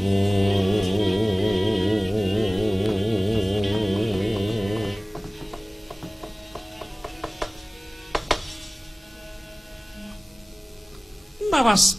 Nawas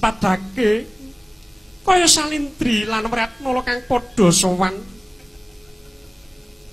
padake kaya salindri lan Wratnala kang padha sowan.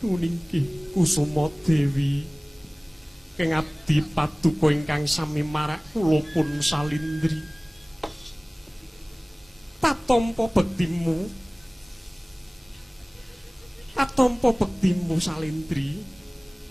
Kuningkih Kusuma Dewi kang abdi paduka ingkang sami marak kula pun salindri. Tatampa bektimu. Tatampa bektimu salindri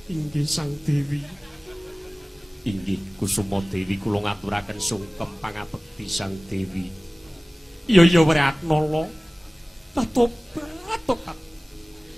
inggih Sang Dewi. Inggih Kusuma Dewi kula ngaturaken sungkem pangabekti Sang Dewi. Iya iya Wratnala. Patobat tobat.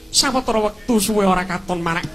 Sawetara wektu suwe ora katon marak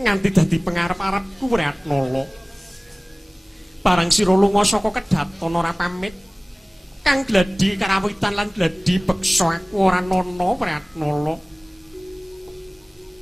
nganti dadi pengarep-arepku Wratnala. Barang sira lunga saka kedaton ora pamit. Kang gladi karawitan lan gladi beksa aku ora nono Wratnala.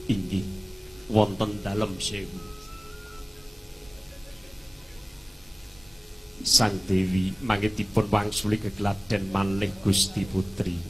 Inggih wonten dalem sewu. Sang Dewi mangke dipun wangsuli kegladen manlih Gusti Putri.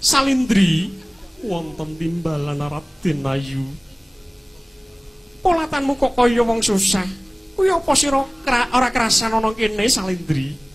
Salindri wonten timbalan Raden Ayu. Polatanmu kok kaya wong susah. Kuwi apa sira ora kerasan ana kene Salindri?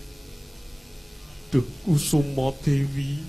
Duh Kusuma Dewi.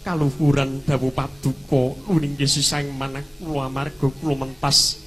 Kaluhuran dawu paduka luningge sisang manah kula amarga kula mentas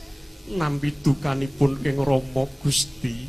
nampi dukanipun keng Rama Gusti.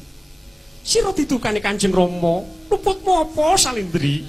Sira didukani Kanjeng Rama, luputmu apa Salindri?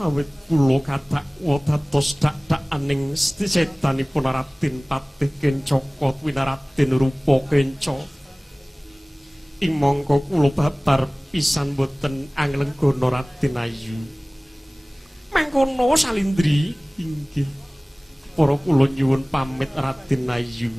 awit kula kadakwa dados dak-dakaning sedanipun Raden Patih Kencaka winaraden rupa kenca. Ing mangka kula babar pisan boten anglenggana Raden Ayu. Mangkono Salindri inggih. Para kula nyuwun pamit Raden Ayu.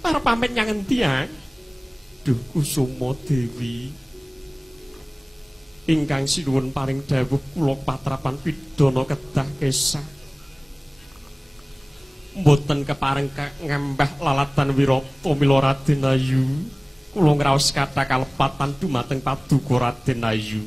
Para pamit nyang endi? Duh Kusuma Dewi. ingkang sinuwun paring dawuh kula patrapan pidana kedah kesah mboten kepareng ngembah lalatan wirata mila Raden Ayu kula ngraos kathah kalepatan dumateng paduka Raden Ayu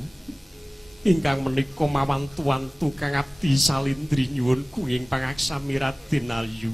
ingkang menika mawantu-wantu kang abdi salindri nyuwun kuing pangaksami Raden Ayu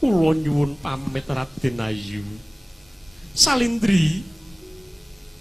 kula nyuwun pamit Raden Ayu salindri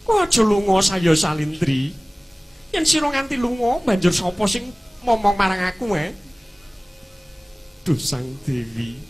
aja lunga saya salindri Yen sira nganti lunga banjur sapa sing momong marang aku eh? Sang Dewi.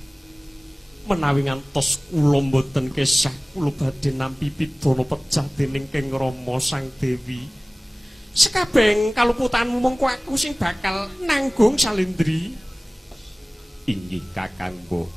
Menawi ngantos kula mboten kesah kula badhe nampi pidana pecah dening Kang Rama Sang Dewi. Sekabeng kaluputanmu mengko aku sing bakal nanggung Salindri. Inggih Kakang Mbah.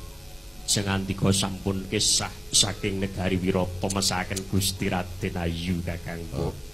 Jengandika sampun kesah saking negari Wirata mesaken Gusti Raden Ayu Kakang Mbah.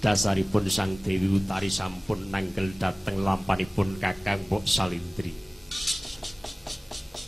dasaripun Sang Dewi Utari sampun nanggel dateng lampanipun Kakang Mbok Salindri.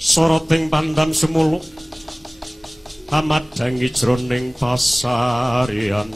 Soroting pandam semuluk amat jroning pasarian.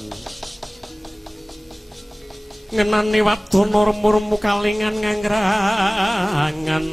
Ngenani wadana remurmu kalingan ngangrangan.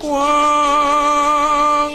Wong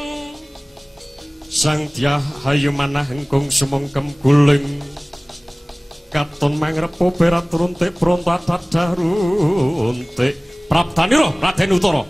Sang Dyah Hayu manah engkung sumengkem guling. katon mangrepo berat runtik pronto adat runtik prabdanira Raden Utara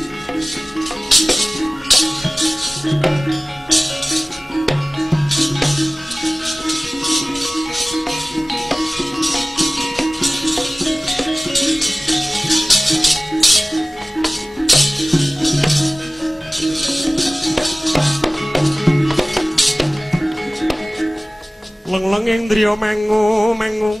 lenging driya mangu mangu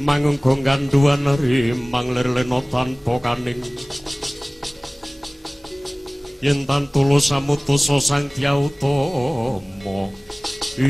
mangung gonggan duan rimang lir-leno tanpa kaning. Yen tan tulus samutusa sang utama ing.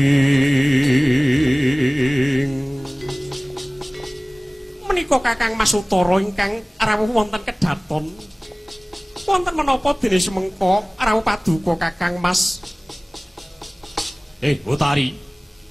Menika kakang Mas Utara ingkang rawuh wonten kedaton. Wonten menapa dene semengko rawuh paduka kakang Mas? Eh Utari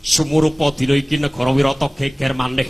sumurupa dina iki negara Wirata geger maneh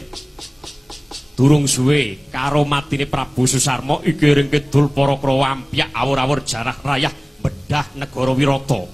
Durung suwe karo matine Prabu Susarma iki ring kidul para Krawa ampyak awur-awur jarah rayah bedah negara Wirata.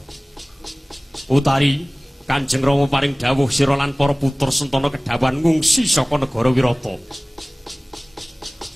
Utari Kanjeng Rama paring dawuh sira lan para putra sentana kedawan ngungsi saka negara Wirata.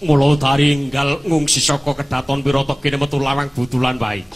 Mula Utari enggal ngungsi saka kedaton Wirata kene metu lawang butulan wae.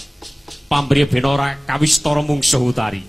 Pambriye ben ora kawistara mungsuh Utari.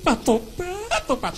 Patobat, tobat.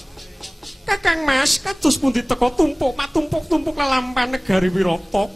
Kakang Mas, kados pundi teka tumpuk matumpuk-tumpuk lelampan negari Wirata.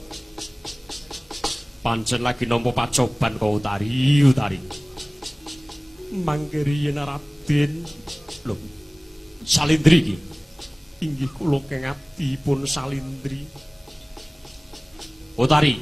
Pancen lagi nampa pacoban kok Utari, Utari. Manggeri yen Raden. Lho. Salindri iki. Inggih kula kengati pun Salindri. Utari,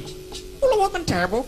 kula wonten dawuh.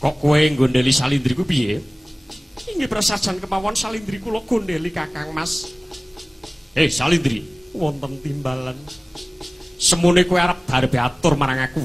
Kok kowe nggondeli Salindri ku piye? Inggih prasajan kemawon Salindri kula gondeli Kakang Mas. Eh Salindri, wonten timbalan. Semune kowe arep darbe atur marang aku.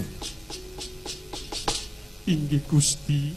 Inggih Gusti.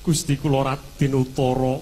Gusti kula Raden Utara.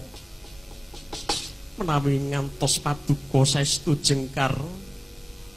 Menawi ngantos paduka saestu jengkar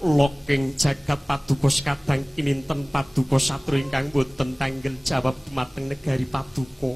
loking jagat paduka kadang kininten paduka satru ingkang boten tanggel jawab dumateng negari paduka.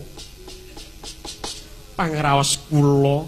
Pangraos kula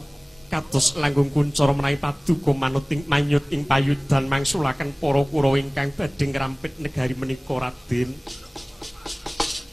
kados langgung kuncara menawi paduka manut ing manyut ing payudan mangsulaken para kurawa ingkang badhe ngrampit negari menika Raden.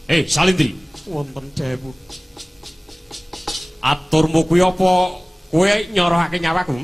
Eh, Salindri, wonten dawuh. Aturmu kuwi apa kowe nyorohake nyawaku?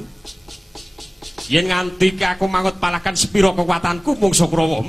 Yen nganti aku mangut palakan sepira kekuatanku mungsuh Kurawa.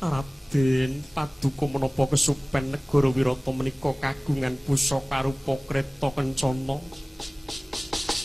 Raden, paduka menapa kesupen negara Wirata menika kagungan pusaka rupa kreta kencana.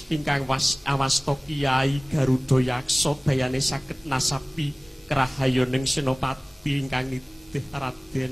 Ingkang was awasta Kiai Garuda Yaksa dayane saged nasapi krahayoning senopati ingkang nitih Raden.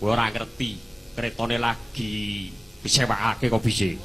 Kowe ora ngerti, kretane lagi disewakake kok bise.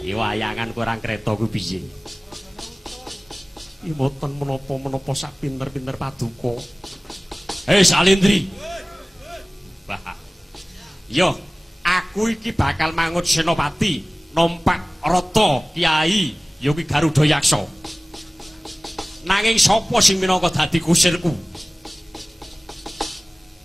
Iki wayangan kurang kreta ku piye? Iki mboten menapa-menapa sak pinter-pinter paduka. Hei Salindri. Yo, aku iki bakal mangut senopati, nompak rata kiai, ya kuwi Garuda Yaksa. Nanging sapa sing minangka dadi kusirku?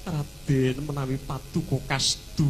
Raden menawi paduka kastu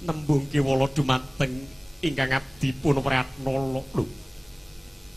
nembungke wala dumateng ingkang abdi pun Wratnala lho.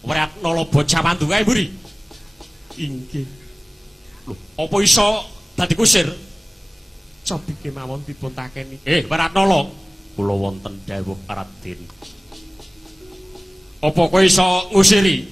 Wratnala bocah wandu kae mburi. Inggih. Lho, apa iso dadi kusir? Cobike mawon dipun takeni. Eh, Wratnala, kula wonten dawuh Raden. Apa kowe iso ngusiri?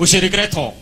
Ngusiri kreta?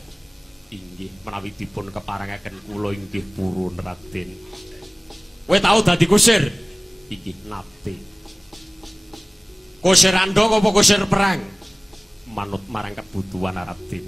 Inggih, menawi dipun keparangaken kula inggih purun Raden. Kowe tau dadi kusir? Inggih, nate. Kusir andhong apa kusir perang? Manut marang kebutuhan Raden.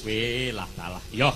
Kowe lah dalah. Yo,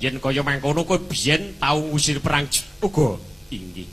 yen kaya mangkono kowe biyen tau ngusir perang uga? Inggih.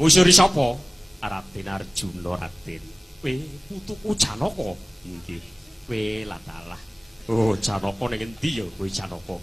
Ngusiri sapa? Raden Arjuna Raden. Kowe putuku Janaka? Inggih. Kowe lah dalah. Oh, Janaka ning endi ya kowe Janaka?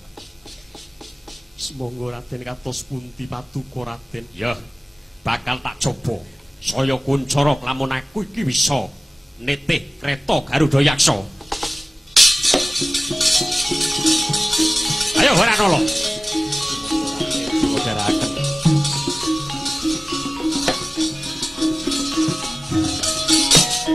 Semoga Raden katos pundi paduka Raden. Ya, bakal tak coba. Saya kuncara lamun aku iki bisa netih kereta Garuda Yaksa. Ayo ora nolo. Moderaken.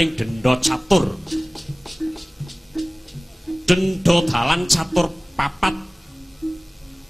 Aning denda catur. Denda dalan catur papat.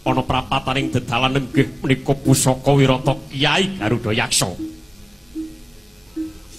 Ana prapataning dedalan nenggih menika pusaka wirata Kyai Garuda Yaksa.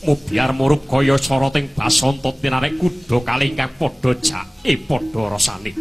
Mubyar murup kaya soroting basanta tinarek kuda kalih ingkang padha jake padha rasane.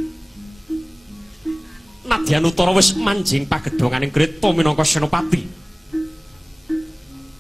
Nadyan Utara wis manjing pagedhonganing kreta minangka senopati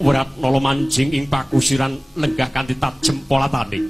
Werat nala manjing ing pakusiran lenggah kanthi tajem polatane.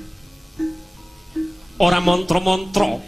Ora mantra-mantra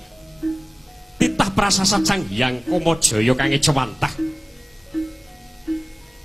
titah prasasa Canghyang Kamajaya kang ecewantah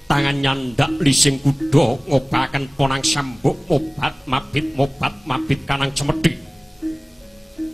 tangan nyandak lising kuda ngobahaken ponang sambuk mobat mabit mobat mabit kanang cemeti.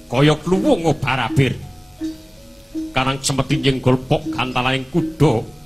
Kaya kluwung ngobarabir kanang cemeti nyenggol pok gantalaning kuda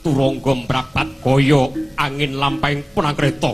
turangga mrapat kaya angin lampahing ponang kereta